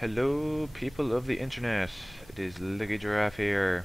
Hello people of the internet, it is Liggy Giraffe here.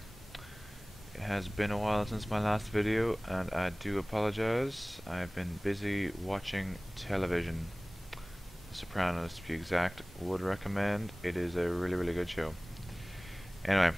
It has been a while since my last video and I do apologize. I've been busy watching television. The Sopranos to be exact, would recommend. It is a really really good show. Anyway,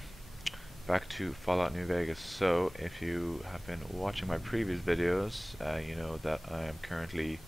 back to Fallout New Vegas. So if you have been watching my previous videos, uh, you know that I am currently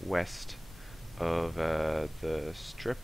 west of uh, the strip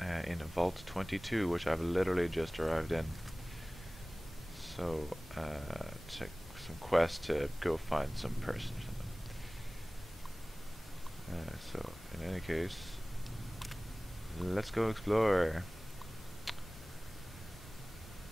uh, in Vault 22, which I've literally just arrived in. So, uh, check some quest to go find some person. Uh, so, in any case, let's go explore.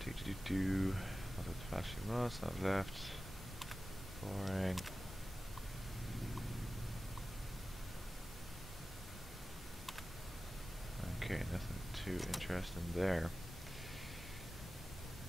Do do do do. Not left. Boring. Okay, nothing too interesting there.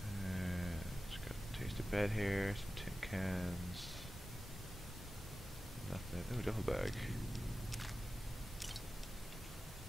Uh, just got a taste of bed here, some tin cans. Nothing. Ooh, duffel bag.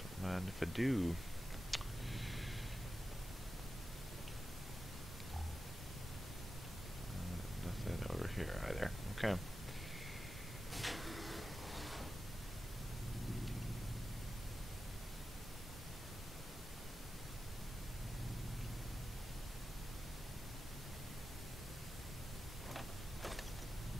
Don't mind if I do. Uh, nothing over here either. Okay.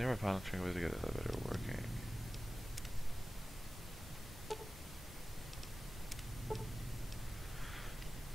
I never found a way to get the elevator working.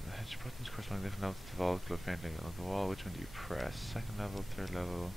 The hedge buttons correspond to different levels of the vault glow faintly on the wall. Which one do you press? Second level, third level.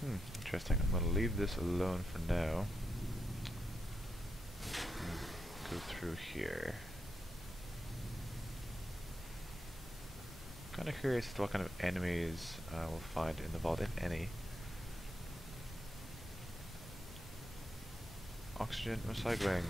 Hmm, interesting. I'm gonna leave this alone for now. Go through here. Kind of curious as to what kind of enemies uh, we'll find in the vault, if any. Oxygen recycling.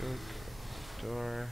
Door, door.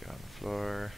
Get on the floor.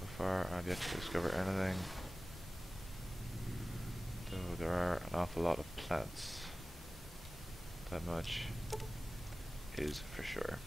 so far, I've yet to discover anything. Though there are an awful lot of plants. That much is for sure.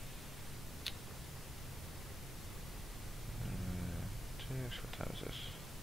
Uh, what time is it?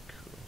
Cool.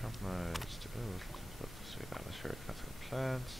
Compromised. Oh, let's see atmospheric classical plants.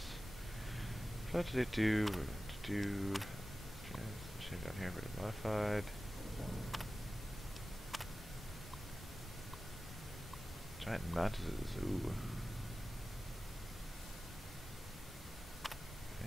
What did it do? To do. Machine down here, very modified. Giant mantises, ooh.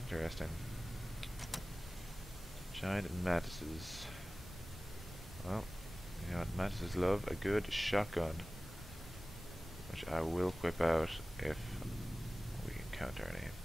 Interesting. Giant mantises. Well, you know what mantises love? A good shotgun. Which I will whip out if we encounter any.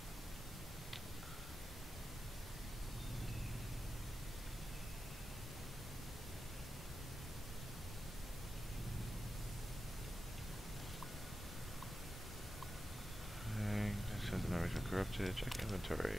Corrupted, check inventory.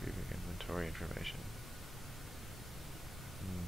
Retrieving inventory information. Hmm.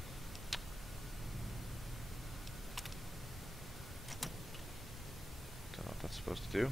Don't know what that's supposed to do.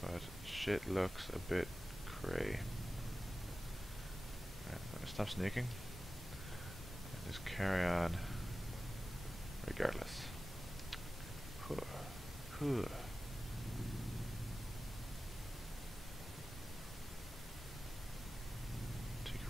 But shit looks a bit cray. Right, I'm gonna stop sneaking. And just carry on regardless. Take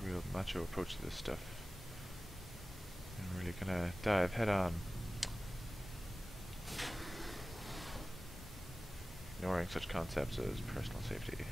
a real macho approach to this stuff. I'm really gonna dive head on. Ignoring such concepts as personal safety.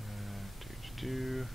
Uh, do, do, do.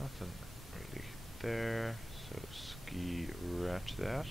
Nothing really there, so ski right that.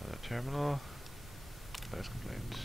Another terminal. There's complaints.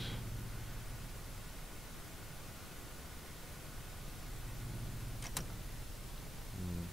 Hmm.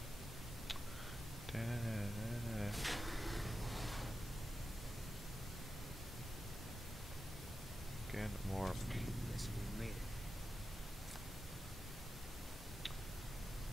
More. Yes, we made it.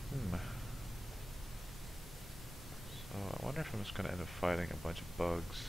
Hmm. So I wonder if I'm just going to end up fighting a bunch of bugs.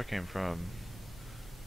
Where I came from.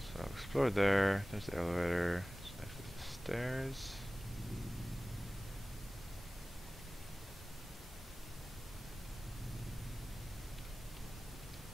So I explored there. There's the elevator. To the stairs.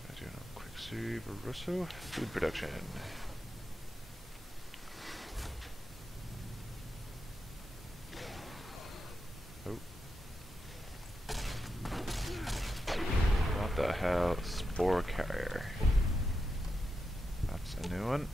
I do know quick Barroso. Food production. Oh. What the hell? Spore carrier. That's a new one.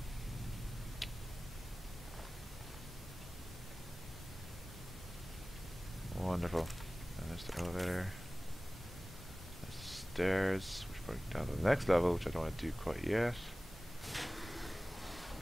Wonderful. And there's the elevator. There's the stairs, which bring down to the next level, which I don't want to do quite yet.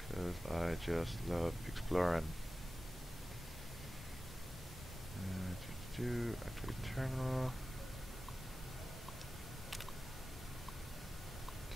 Because I just love exploring. Uh, do, do, do, activate terminal.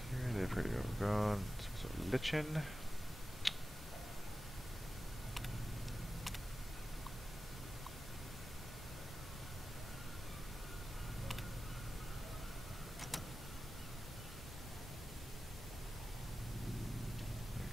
Here, they're pretty overgone. So, lichen.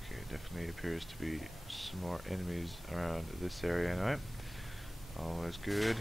Okay, definitely appears to be some more enemies around this area anyway. Always good.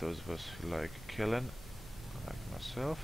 Those of us who like killing, like myself.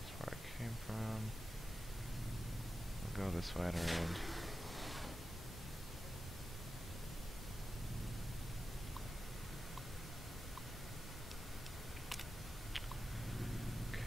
That's where I came from. We'll go this way and around.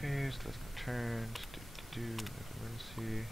Okay, so let's go turns. Do. Emergency.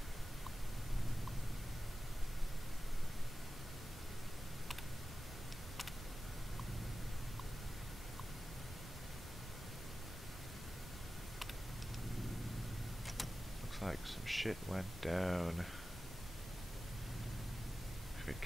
Looks like some shit went down.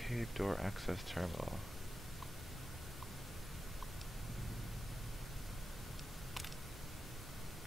Cave door access terminal.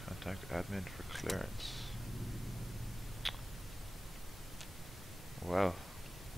Contact admin for clearance. Well,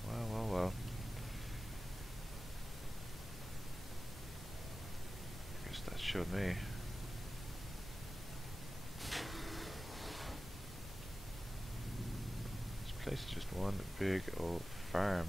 well, well, well. I guess that showed me. This place is just one big old farm.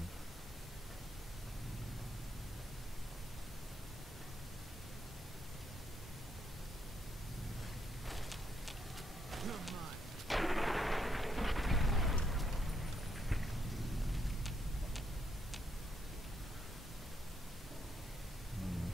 Hmm.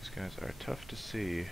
These guys are tough to see.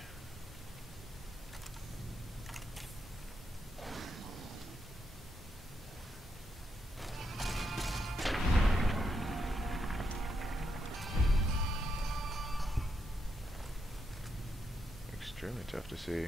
Extremely tough to see.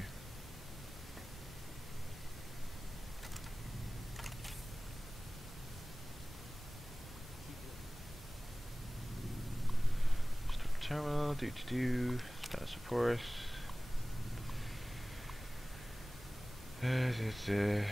Start terminal, do do do, status report. Uh, da, da.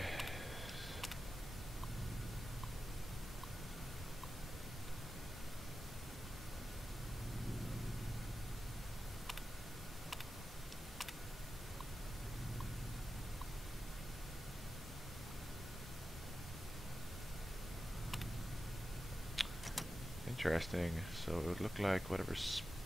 Interesting. So it would look like whatever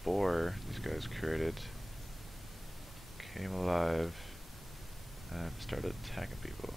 spore these guys created came alive and started attacking people.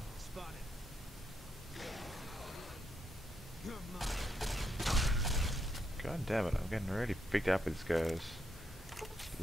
God damn it, I'm getting really freaked out by these guys.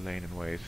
Laying in wait.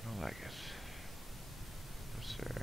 I don't like it. No sir.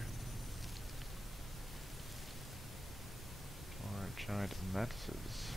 More giant mantises.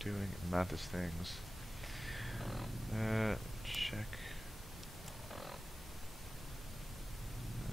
Doing mantis things. Uh, check.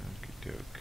Okie doke.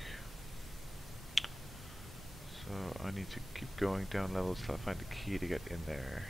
So I need to keep going down levels till I find the key to get in there.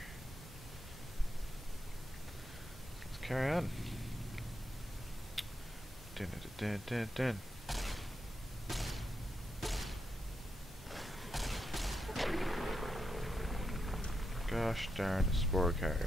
Let's carry on. Dun dun dun dun dun. Gosh darn spore carriers.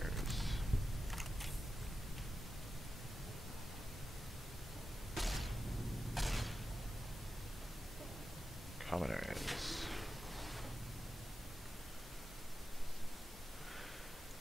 Common areas.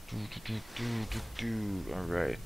Do do do do do do. All right.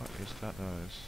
What is that noise?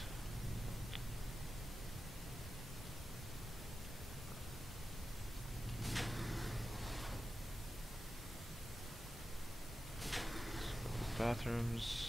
Bathrooms.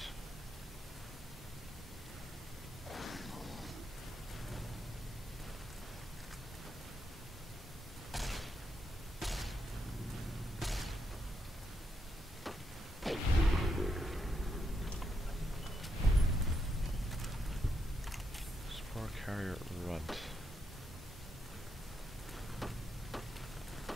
Spore carrier runt.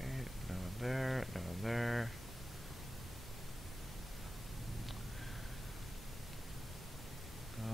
Okay, no one there, no one there.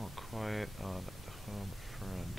All quiet on the home front.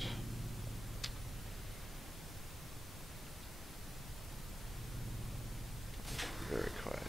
Very quiet.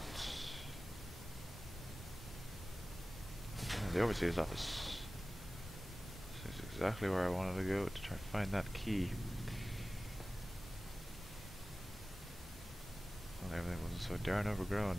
And the overseer's office. This is exactly where I wanted to go to try to find that key. Well, everything wasn't so darn overgrown.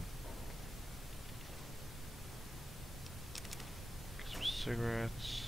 Get some cigarettes.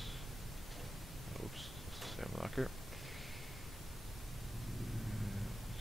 Oops, same locker.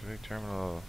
Civic terminal.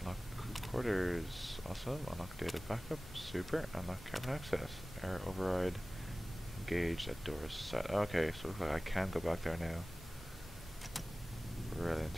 Unlock crew quarters. Awesome. Unlock data backup. Super. Unlock cabin access. Air override. Engaged at doors set. Okay, so looks like I can go back there now. Brilliant.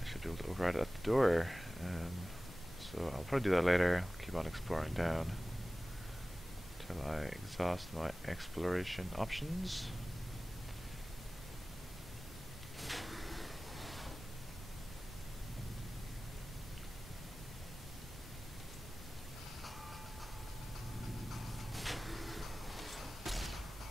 I should be able to override at the door. Um, so I'll probably do that later. Keep on exploring down till I exhaust my exploration options.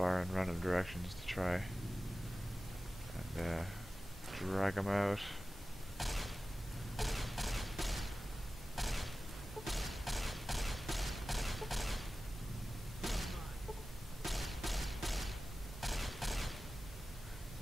To in random directions to try and uh, drag them out.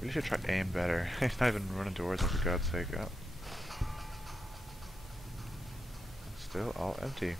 Really should try aim better. He's not even running towards for God's sake. Oh. Still all empty.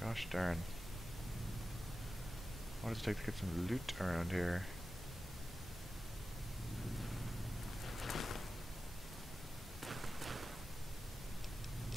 Gosh darn. What does it take to get some loot around here?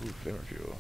Ooh, flamer fuel.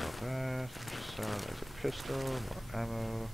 Got that. So there's a pistol, more ammo.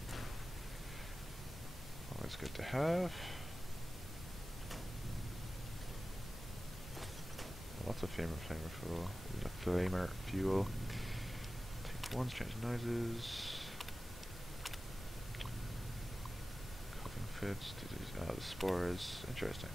Always good to have. Flamer fuel. Take one, change noises. Coughing fits, disease. Ah, uh, the spores. Interesting.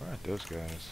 Alright, those guys.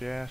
Chat.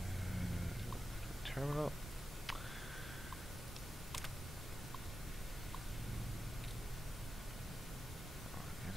Uh, terminal.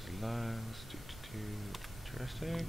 The lungs. Do, do, do. Interesting.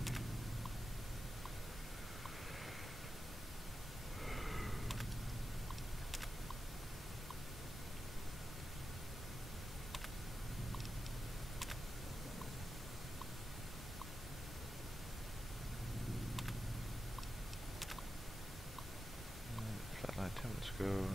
Flatline 10 minutes ago.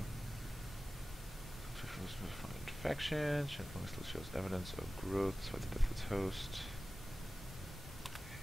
Officials from infection. Shinfeng still shows evidence of growth, so that its host.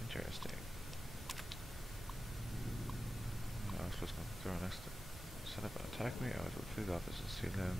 Interesting. I was supposed to throw next to set up and attack me. I was with the office and see them.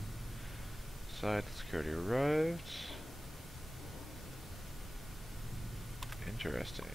Side security arrived. Interesting.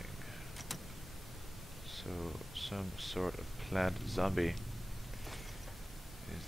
So, some sort of plant zombie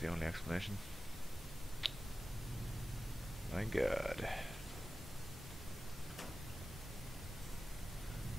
the only explanation. My god.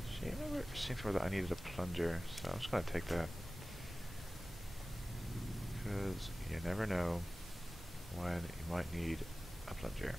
See, I remember seeing somewhere that I needed a plunger, so I'm just gonna take that. Because you never know when you might need a plunger.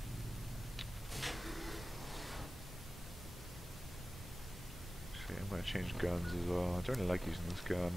Actually, I'm gonna change guns as well. I don't really like using this gun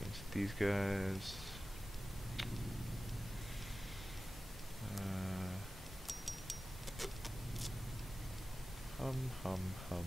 against these guys. Uh, hum, hum, hum.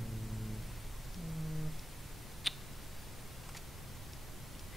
Mm, mm.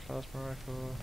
Plasma rifle.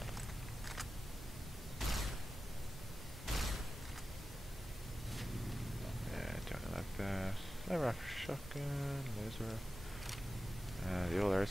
Yeah, don't like that. Lever rifle shotgun, laser.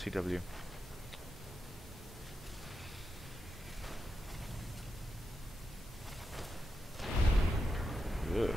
RCW. Ugh.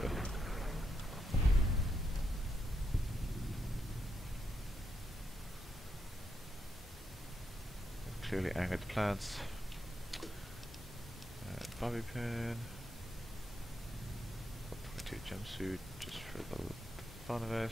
Clearly angered plants. Uh, bobby pin. 22 jumpsuit just for the, the fun of it.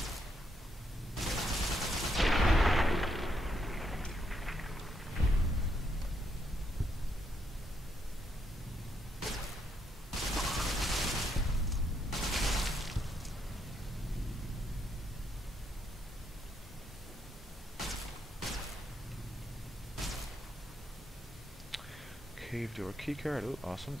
Cave door keycard. Oh, awesome.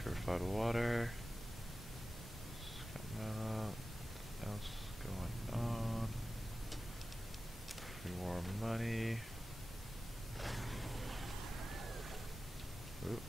Purified water. What else going on? Free war money. Ooh.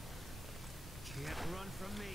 Can't run from me.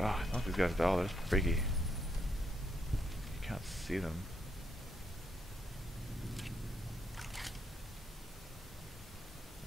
Ah, I thought these guys are all they're freaky. You can't see them.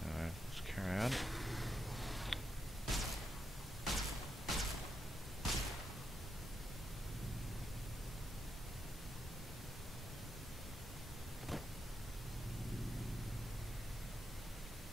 Alright, let's carry on.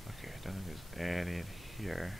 Okay, I don't think there's any in here.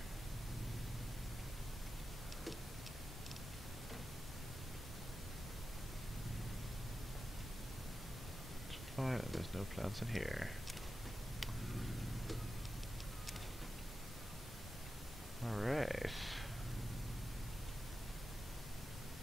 It's fine, and there's no plants in here. Alright.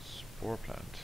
Spore plant.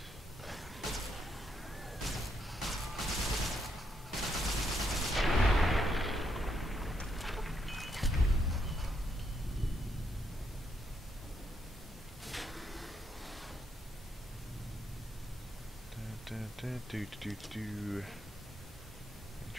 da, do, do, do, do.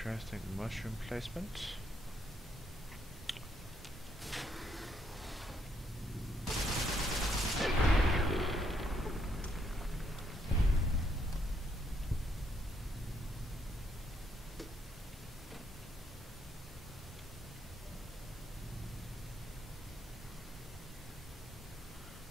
Interesting mushroom placement.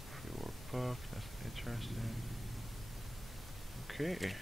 Free book, nothing interesting. Okay.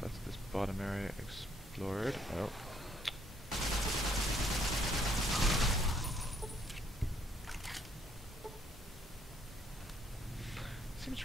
So that's this bottom area explored. Oh.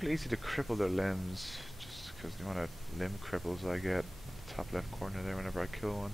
Easy to cripple their limbs, just because the amount of limb cripples I get top left corner there whenever I kill one.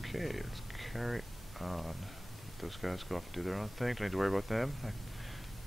Okay, let's carry on. Let those guys go off and do their own thing. Don't need to worry about them. I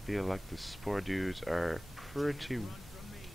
feel like the spore dudes are pretty,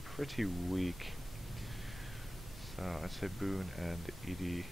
pretty weak. So I'd say Boone and ED-E,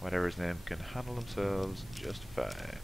whatever his name, can handle themselves just fine.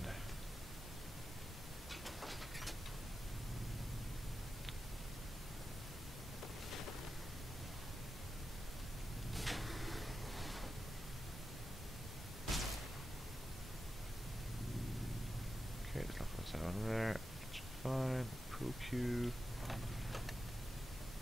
Okay, there's nothing else over there. Which is fine. Pool cue.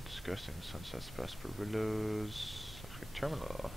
Disgusting sarsaparillos. Okay, terminal.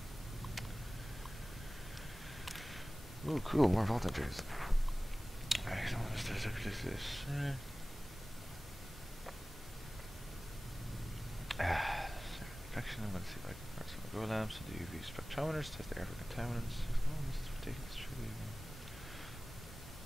Ooh, cool, more voltages. So what is this? What is this? Ah, so infection, I'm gonna see if I can parse some glow lamps and the UV spectrometers, test the air for contaminants. Oh, this is ridiculous, truly.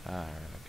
Ah, right,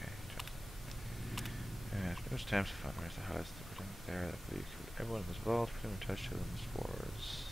there's times to find where's the the protect there that we could everyone was involved, pretty much touched children's spores.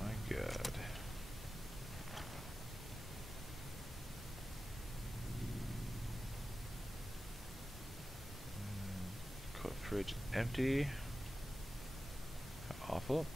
My god. Mm, cold fridge empty. How awful.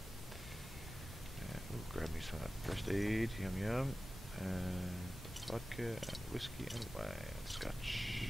Uh, ooh, grab me some first aid, yum yum. And vodka and whiskey and wine. Scotch.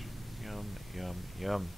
Yum, yum, yum.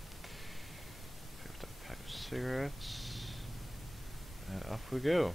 Pick up that pack of cigarettes. And off we go.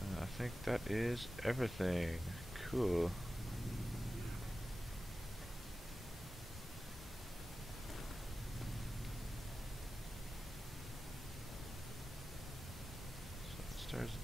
And I think that is everything. Cool.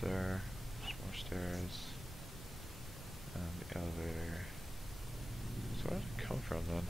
Some more stairs, and um, the elevator. So where did it come from then?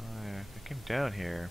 Oh it came down here.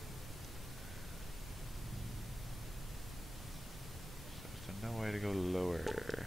So is there no way to go lower?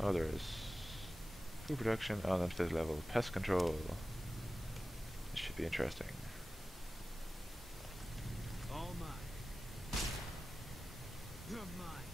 Oh, there is. Food production on upstairs level. Pest control. This should be interesting. All mine. You're mine.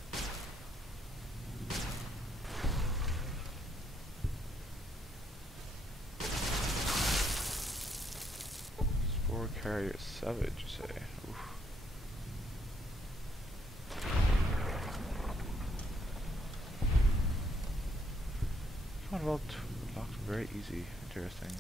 Spore carrier savage, you say? Oof. Found vault locked very easy. Interesting.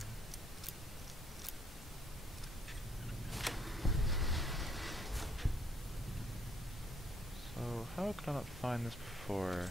So how could I not find this before?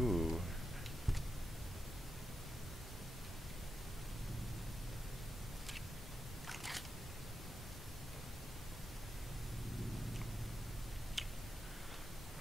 Ooh.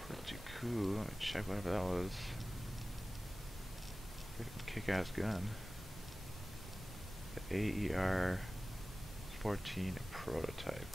Pretty cool. Let me check whatever that was. Kick-ass gun. The AER 14 prototype.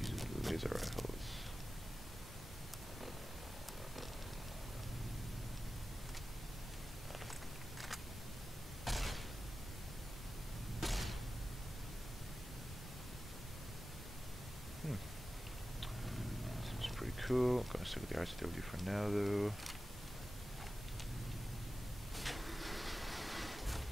Uses laser rifles. Hmm. Seems pretty cool. I'm gonna stick with the RCW for now though.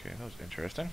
Okay, that was interesting.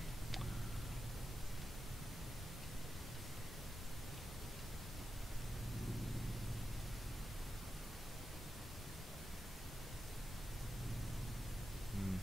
Hmm.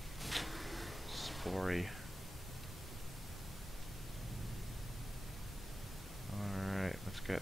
Spory. Alright, let's get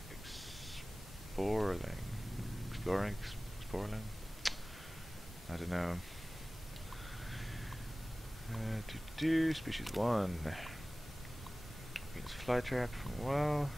exploring. Exploring? Ex- Exploring? I don't know. Uh, do, species 1. Means flytrap well.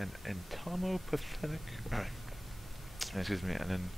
An entomopathenic, uh, excuse me, an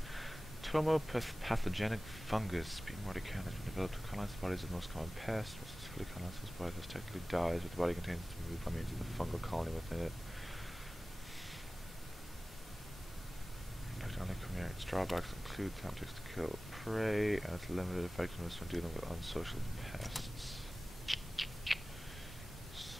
entomopathogenic fungus, P. mordicana, has been developed to colonize the bodies of the most common pests. Once it's fully colonized, this body technically dies, but the body contains the moved by means of the fungal colony within it. Impact on the. Its drawbacks include takes to kill prey, and its limited effectiveness when dealing with unsocial pests.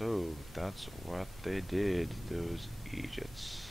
So, that's what they did, those Egypts.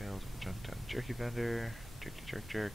A junk down jerky vendor. Jerky jerk jerk.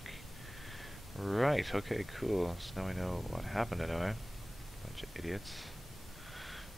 Right, okay, cool. So now we know what happened anyway. Bunch of idiots.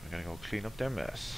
We're gonna go clean up their mess.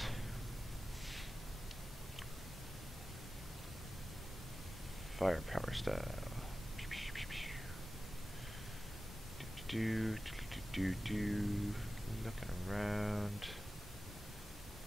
Firepower style. Do, do, do, do. Looking around.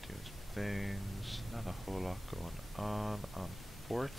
Doing some things. Not a whole lot going on on porch.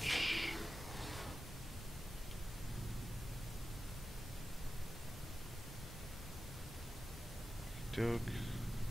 Doug.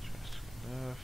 Just enough.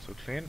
Also clean.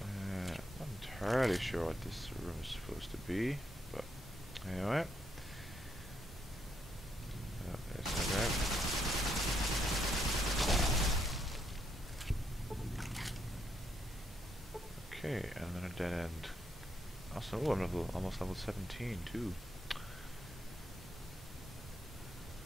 Uh, I'm not entirely sure what this room is supposed to be, but anyway. Oh. Okay, and then a dead end. Also, oh, I'm level, almost level 17 too.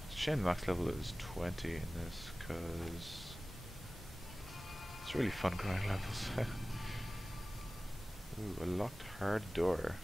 It's shame max level is 20 in this, because it's really fun growing levels. Ooh, a locked hard door.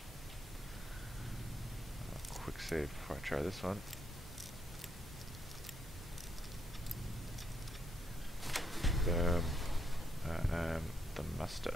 Quick save before I try this one. Boom. I am the master.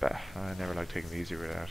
bah, I never like taking the easy route out.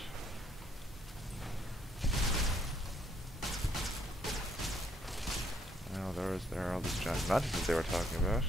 There are all these giant mantises they were talking about.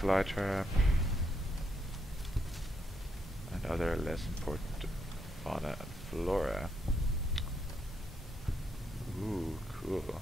Fly trap and other less important fauna and flora. Ooh, cool.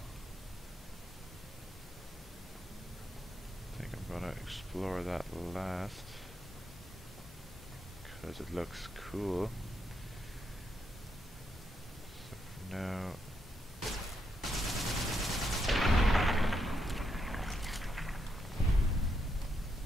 I think I'm gonna explore that last because it looks cool. So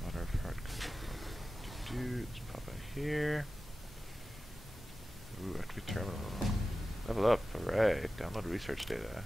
Water hard do do. Let's pop in here. Ooh, activate terminal. Level up, alright. Download research data.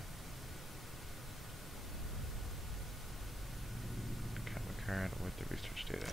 Camera current with the research data.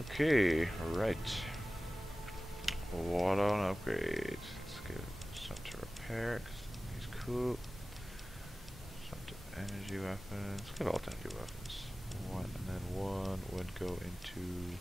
Okay, alright. Cool. Some energy weapons. Let's weapons. One, and then one would go into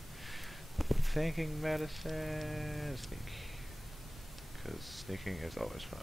thinking medicine. Sneak. Because sneaking is always fun.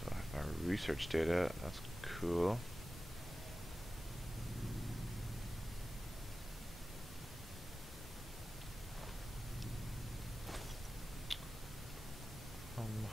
So I have my research data. That's cool.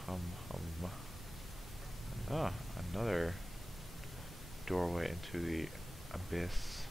hum, hum. Ah, another doorway into the abyss.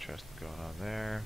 Interesting going on there.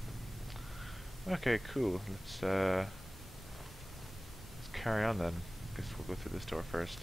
Okay, cool. Let's uh let's carry on then. I guess we'll go through this door first.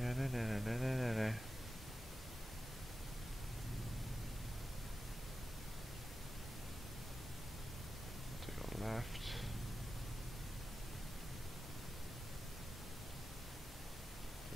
Na na na na na na na. left.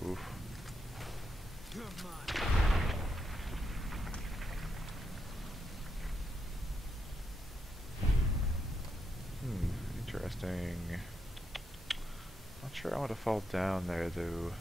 Oof. Come on. Hmm, interesting. Not sure I want to fall down there though.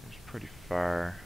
Seems pretty far.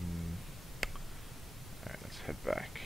Mm. Alright, let's head back.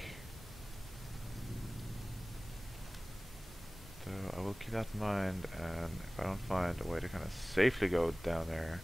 So I will keep that in mind, and if I don't find a way to kind of safely go down there,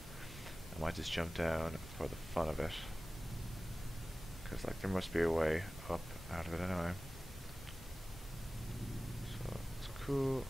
I might just jump down for the fun of it. Because like there must be a way up out of it anyway. Cool.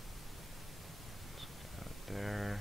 Let's get out there.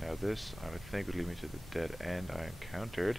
Now this, I would think, would lead me to the dead end I encountered.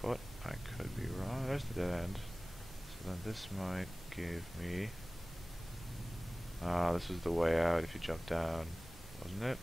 But I could be wrong. There's the dead end. So then this might give me... Ah, this is the way out if you jump down, wasn't it?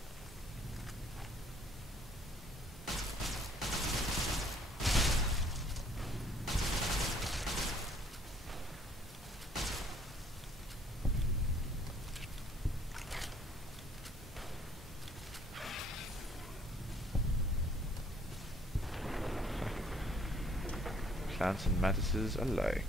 Mantises alike.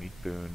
Meat Boone.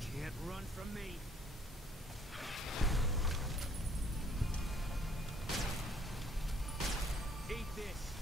Can't run from me. Eat this.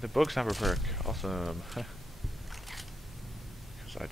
The bug snapper perk. Awesome.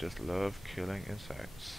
Just love killing insects.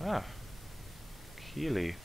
Ah, Keely.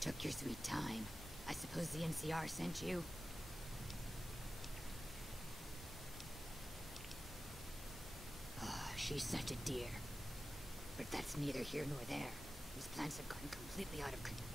Took your sweet time. I suppose the NCR sent you? Ah, she's such a dear. But that's neither here nor there. These plants have gotten completely out of control.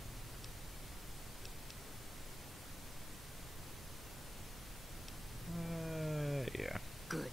Uh, yeah. Good.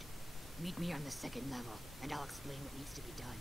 Meet me on the second level, and I'll explain what needs to be done.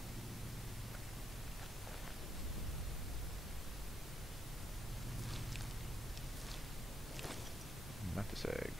Mantis egg.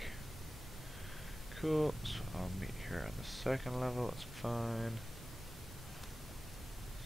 Cool, so I'll meet here on the second level, that's fine.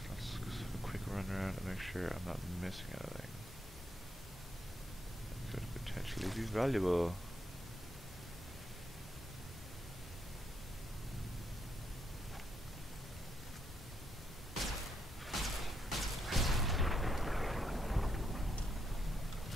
So let's have a quick run around and make sure I'm not missing anything. That could potentially be valuable.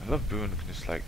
I love Boone can just like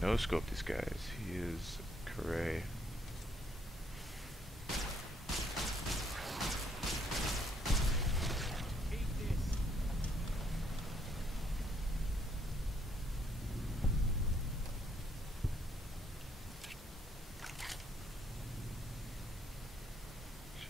no scope these guys. He is cray.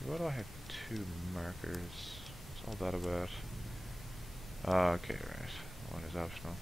Why do I have two markers? What's all that about? Ah, okay, right. One is optional.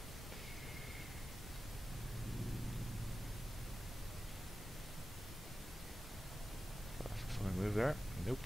Something move there? Nope.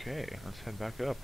Okay, let's head back up.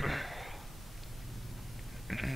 Excuse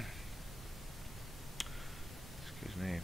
me.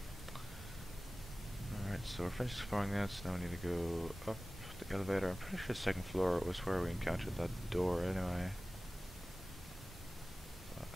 Alright, so we're finished exploring that, so now we need to go up the elevator. I'm pretty sure the second floor was where we encountered that door anyway.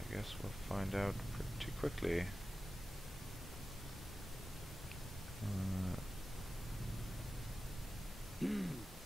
So I guess we'll find out pretty quickly. Uh,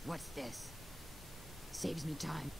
What's this? Saves me time.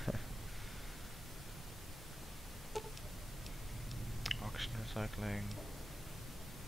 auction recycling.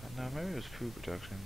Uh, no, maybe it was food production.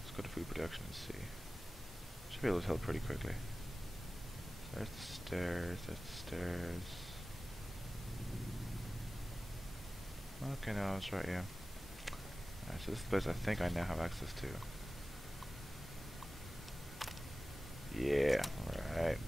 Let's go to food production and see. Should be able to tell pretty quickly. There's the stairs, there's the stairs. Okay, no, that's right, yeah. Alright, so this is the place I think I now have access to. Yeah, alright.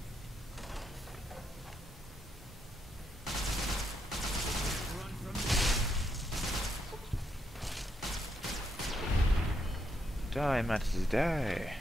Die, Mantis, die!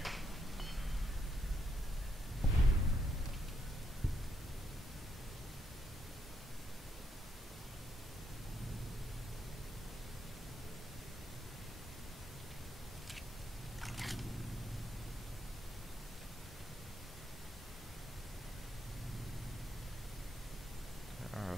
There are a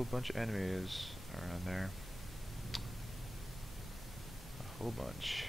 whole bunch of enemies around there. A whole bunch.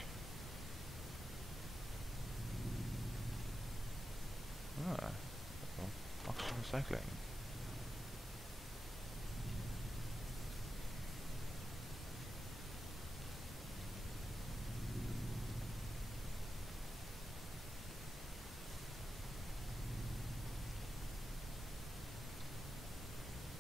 Ah, oxygen recycling.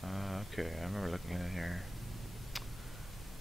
Uh, okay, I remember looking in here.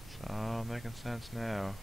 It's all making sense now.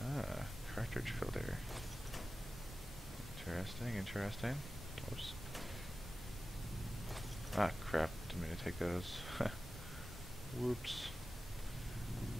Ah, cartridge filter. Interesting, interesting. Oops. Ah, crap. Didn't mean to take those. Whoops.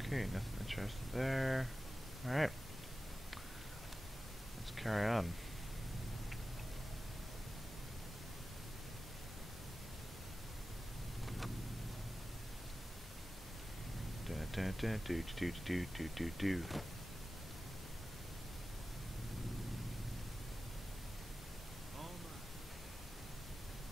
Okay, nothing interesting there. Alright. Let's carry on. Dun, dun, do, do, do, do, do, do.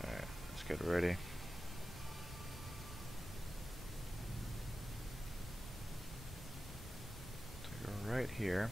Alright, let's get ready. So go right here.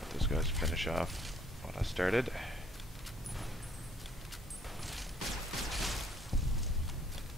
Let those guys finish off started.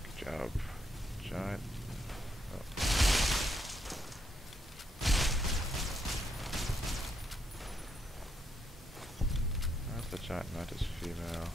Good job, giant. Oh. That's the giant mantis female.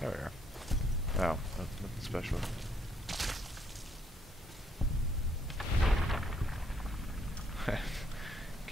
There we are. Oh, no- nothing special.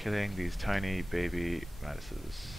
Killing these tiny baby mantises.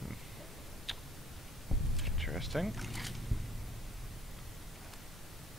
Hmm. Interesting.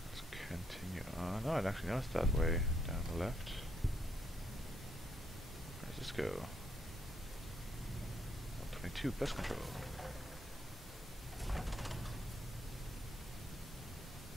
Let's continue on. Oh, I actually noticed that way down the left. Where does this go? 22, best control.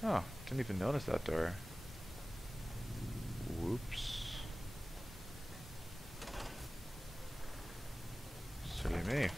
Oh, didn't even notice that door. Whoops. Silly me.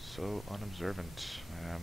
So unobservant I am.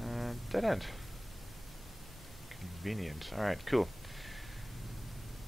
Uh, dead end. Convenient. Alright, cool.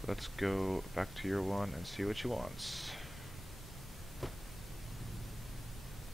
Let's go back to your one and see what she wants.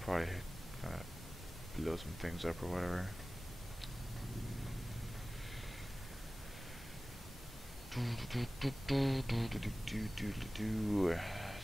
Probably uh, blow some things up or whatever.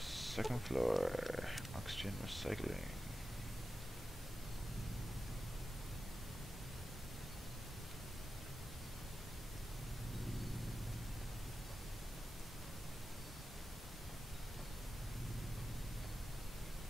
Second floor, oxygen recycling.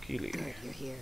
Keely. Good, you're here.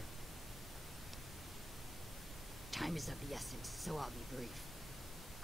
Is of the essence, so I'll be brief.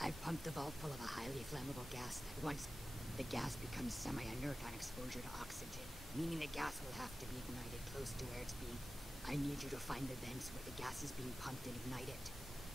I've pumped the vault full of a highly flammable gas that once the gas becomes semi-inert on exposure to oxygen, meaning the gas will have to be ignited close to where it's being... I need you to find the vents where the gas is being pumped and ignite it.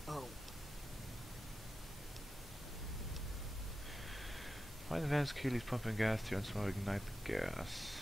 Oh, Find the vents Keely's pumping gas through and so ignite the gas.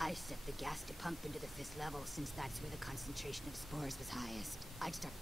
I set the gas to pump into the fifth level since that's where the concentration of spores was highest. I'd start...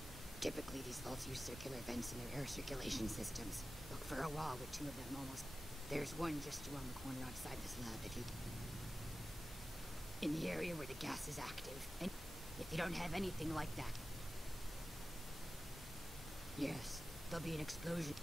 Typically, these vaults use circular vents in their air circulation systems. Look for a wall with two of them almost... There's one just around the corner outside this lab if you... In the area where the gas is active. And if you don't have anything like that... Yes, there'll be an explosion.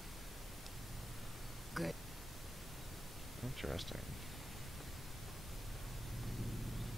Good. Interesting.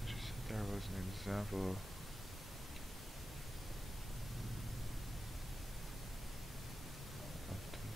She said there was an example.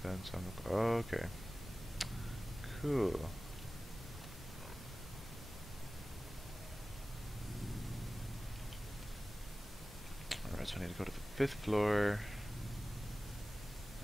Vents on the. Okay. Cool. Alright, so I need to go to the fifth floor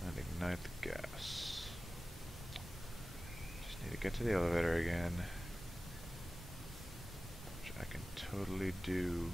and ignite the gas. Just need to get to the elevator again. Which I can totally do.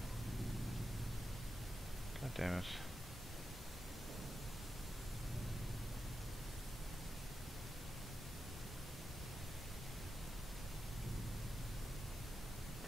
God damn it.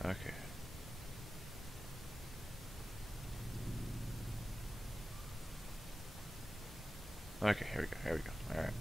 Okay. Okay, here we go, here we go. Alright.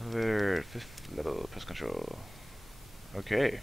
Elevator, fifth level, pest control. Okay.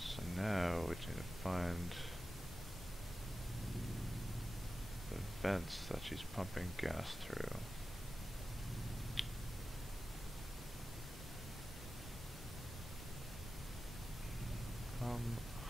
So now we need to find the vents that she's pumping gas through. Hum,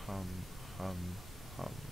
hum, hum, hum.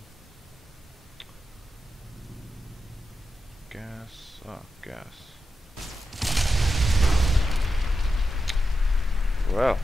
Gas, oh, gas. Well,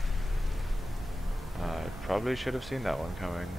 I probably should have seen that one coming.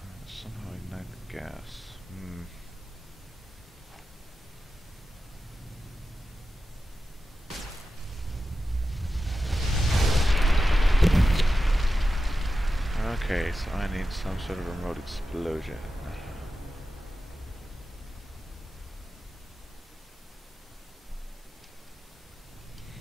Uh, Somehow ignite the gas. Hmm. Okay, so I need some sort of remote explosion.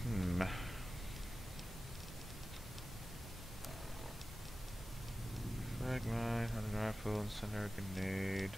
Hmm. Fragmine, hunting rifle, incendiary grenade.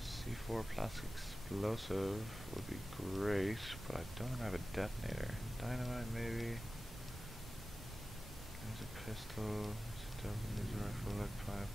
C4 plastic explosive would be great, but I don't have a detonator. Dynamite maybe. There's a pistol, double laser rifle, lead pipe.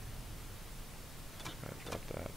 Just gonna drop that.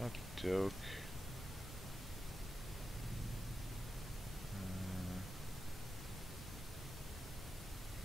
Okie doke.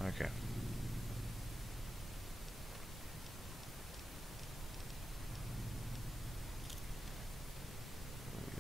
Okay.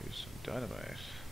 Use some dynamite.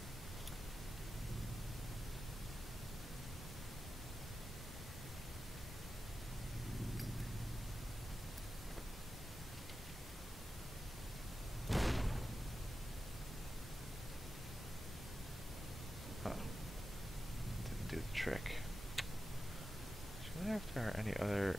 trick. I wonder if there are any other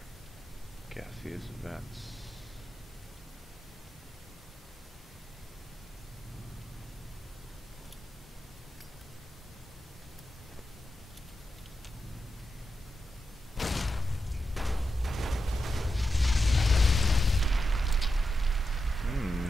gaseous vents. Hmm.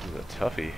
This is a toughie.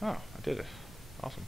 Oh, I did it. Awesome.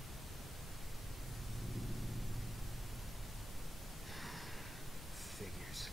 Figures.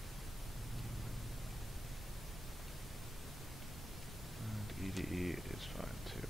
And ED-E is fine too.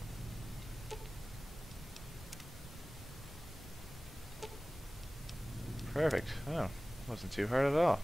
Perfect. Oh, wasn't too hard at all.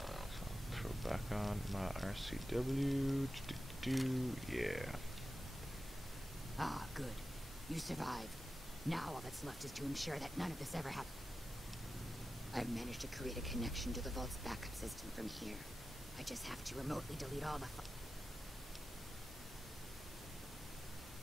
So I'll throw back on my RCW. Do yeah. Ah, good. You survived. Now all that's left is to ensure that none of this ever happened. I've managed to create a connection to the Vault's backup system from here. I just have to remotely delete all the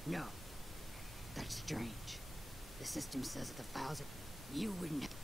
No. That's strange. The system says that the files are... You wouldn't... Copy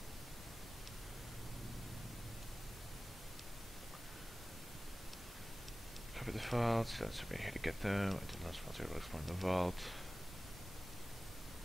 files. That's me here to get them. I did not sponsor to explore the vault.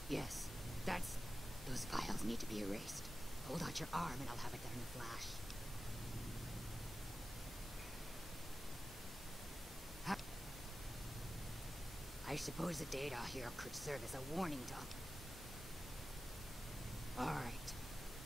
Yes, that's... Those files need to be erased. Hold out your arm and I'll have it done in a flash. I suppose the data here could serve as a warning to... Alright.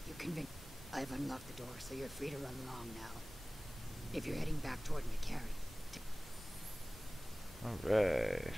You convinced... I've unlocked the door, so you're free to run along now. If you're heading back toward McCarran, Alright.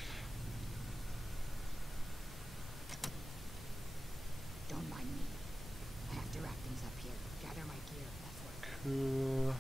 don't mind me. I have to wrap things up here. Gather my gear, that's what... Cool.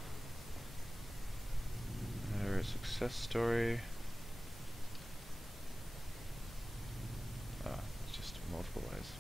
Another success story. Ah, it's just multiple ways.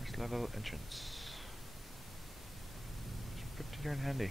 First level entrance. It's pretty darn handy.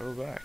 Let's back.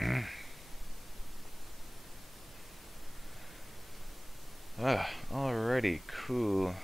ah, alrighty, cool.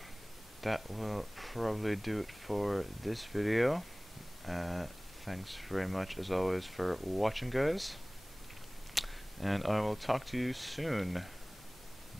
That will probably do it for this video. Uh, thanks very much as always for watching guys and I will talk to you soon.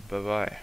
Bye bye.